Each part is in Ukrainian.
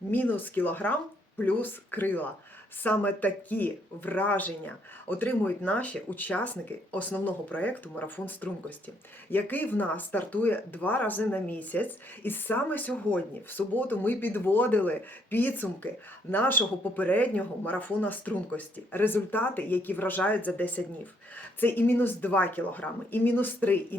мінус кілограм плюс крила. Саме такі враження отримують наші учасники основного проєкту Марафон стрункості, який в нас стартує два рази на місяць. І саме сьогодні, в суботу, ми підводили підсумки нашого попереднього марафона стрункості, результати, які вражають за 10 днів. Це і мінус 2 кілограми, і мінус 3, і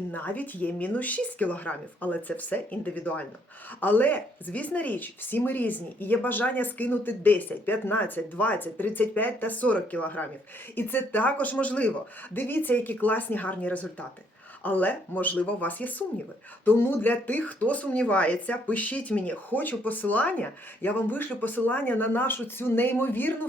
навіть є мінус 6 кілограмів, але це все індивідуально. Але, звісна річ, всі ми різні, і є бажання скинути 10, 15, 20, 35 та 40 кілограмів. І це також можливо. Дивіться, які класні гарні результати. Але, можливо, у вас є сумніви. Тому для тих, хто сумнівається, пишіть мені, хочу посилання. Я вам вишлю посилання на нашу цю неймовірну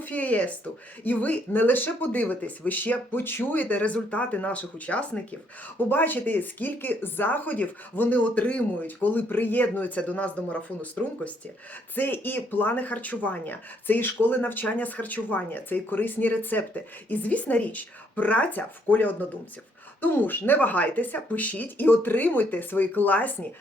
фієсту. І ви не лише подивитесь, ви ще почуєте результати наших учасників, побачите, скільки заходів вони отримують, коли приєднуються до нас до марафону стрункості. Це і плани харчування, це і школи навчання з харчування, це і корисні рецепти. І звісна річ, праця в колі однодумців. Тому ж не вагайтеся, пишіть і отримуйте свої класні,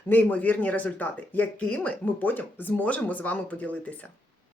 неймовірні результати, якими ми потім зможемо з вами поділитися.